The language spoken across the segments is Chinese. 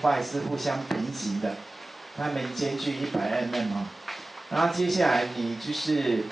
Phi 是互相平行的，它们间距一百 mm 啊。然后接下来你就是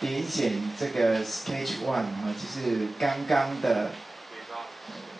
点选这个 Sketch One 啊，就是刚刚的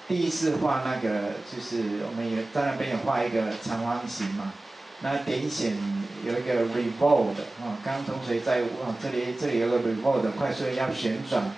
第一次画那个，就是我们也在那边有画一个长方形嘛。那点选有一个 Revolve 啊，刚刚同学在啊这里这里有个 Revolve，快速要旋转。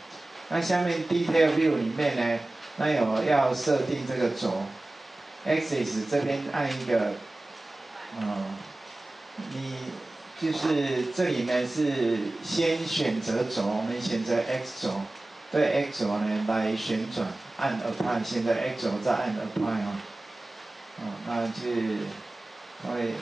那下面 Detail View 里面呢，那有要设定这个轴，Axis 这边按一个，嗯，你就是这里呢是先选择轴，我们选择 X 轴，对 X 轴呢来旋转，按 Apply，现在 X 轴再按 Apply 啊，哦，那就。会，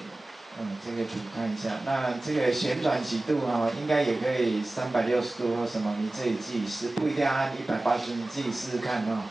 嗯，这个图看一下。那这个旋转几度啊，应该也可以三百六十度或什么，你自己自己试，不一定要按一百八十，你自己试试看哦。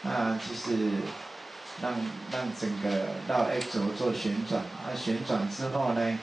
那就是让让整个到 X 轴做旋转，那旋转之后呢，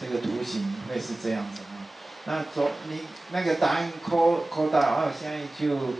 这个图形会是这样子哈。那左你那个答案扣扣到，哦，现在就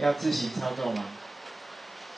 要自行操作嘛。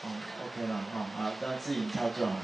哦，OK 了哈，好，那自行操作啊。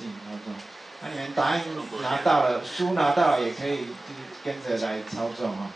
操作，那你们答案拿到了，书拿到了也可以，就是跟着来操作哈。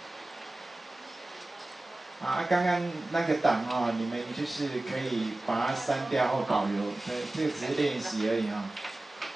啊，刚刚那个档哦，你们就是可以把它删掉或保留，这这个只是练习而已啊。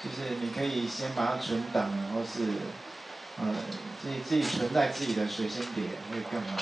就是你可以先把它存档，然后是，呃，自己自己存在自己的随身碟会更好。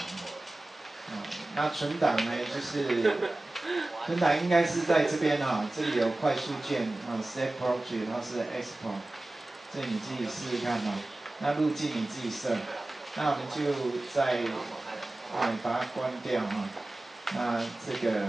啊，那存档呢，就是。存档应该是在这边啊，这里有快速键啊，Save Project，然后是 Export，这你自己试试看哈。那路径你自己设，那我们就在，嗯，把它关掉哈。那这个，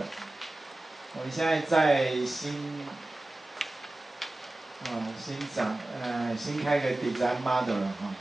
我们现在在新，啊，新长，呃，新开个 Design Model 了哈。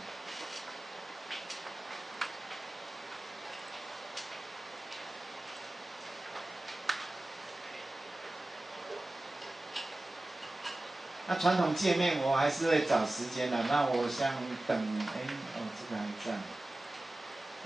那传统界面我还是会找时间的，那我想等，哎，哦，这个还在，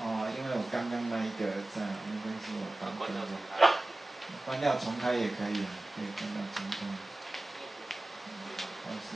哦，因为我刚刚那一个在，没关系，我关掉了，关掉重开也可以，可以关掉重开，但是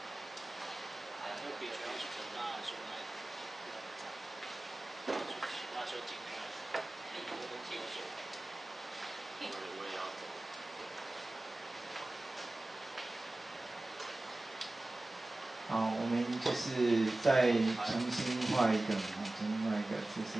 好，我们就是再重新画一个，重新画一个，就是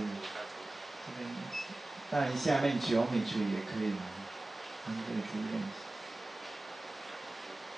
这边，当然下面九米处也可以，这个可以练习。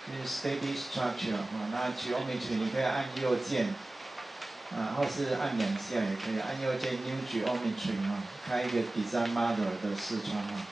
就是 steady structure 哈，那 geometry 你可以按右键，啊，或是按两下也可以，按右键 new geometry 哈，开一个 design model 的视窗哈。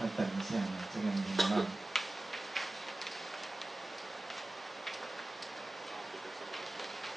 那等一下啊，这个很慢。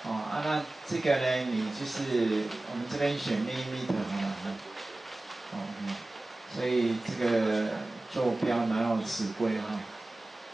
哦，啊，那这个呢，你就是我们这边选 millimeter 哈，所以这个坐标然后尺规哈，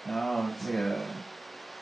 然后这个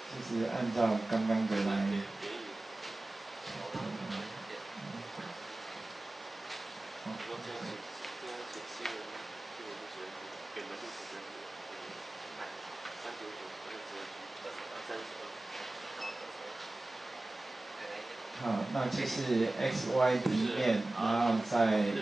就是按照刚刚的来。好，那就是 x y 平面，然后再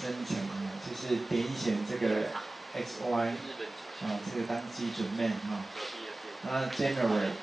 生成啊，就是点选这个 x y，啊，这个当基准面哈。然后 generate，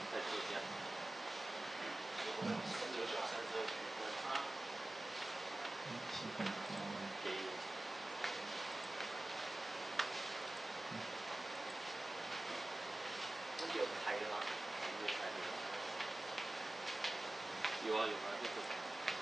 有啊有啊，就是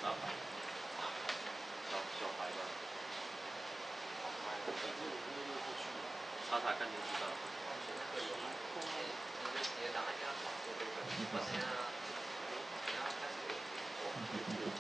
拿牌，小小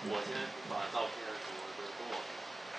我先把照片什么的跟我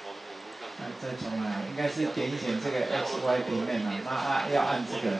我们网络上。那再重来，应该是点选这个 X Y 平面啊，那按要按这个，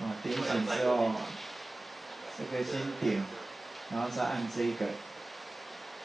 啊点选之后，这个先点，然后再按这个，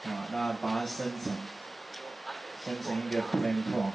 啊，那把它生成，生成一个 p l a n e 啊，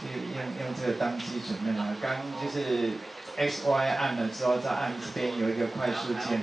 就用用这个当基准面嘛，刚就是 X Y 按了之后，再按这边有一个快速键。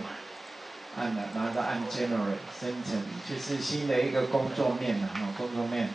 按了，然后再按 Generate 生成，就是新的一个工作面了哈，工作面。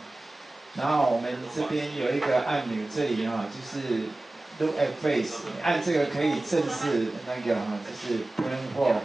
然后我们这边有一个按钮，这里哈就是 Look at Face，按这个可以正式那个哈，就是 Plan for，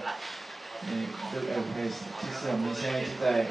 嗯，Look at Face，就是我们现在就在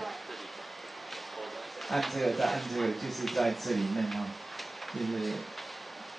按这个，再按这个，就是在这里面哈，就是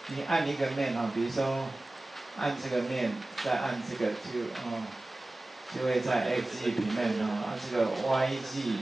你按一个面哈，比如说按这个面，再按这个就哦。就会在 X G 平面啊，这个 Y G，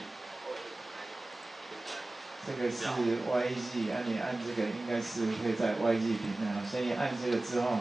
这个是 Y G，按你按这个应该是会在 Y G 平面啊，所以按这个之后，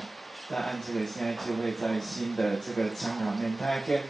再按这个，现在就会在新的这个参考面，它跟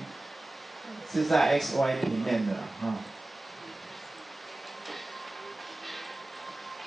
是在 X Y 平面的啊，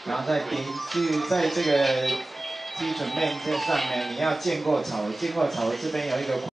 然后再点就在这个基准面这上面，你要见过草，见过草这边有一个。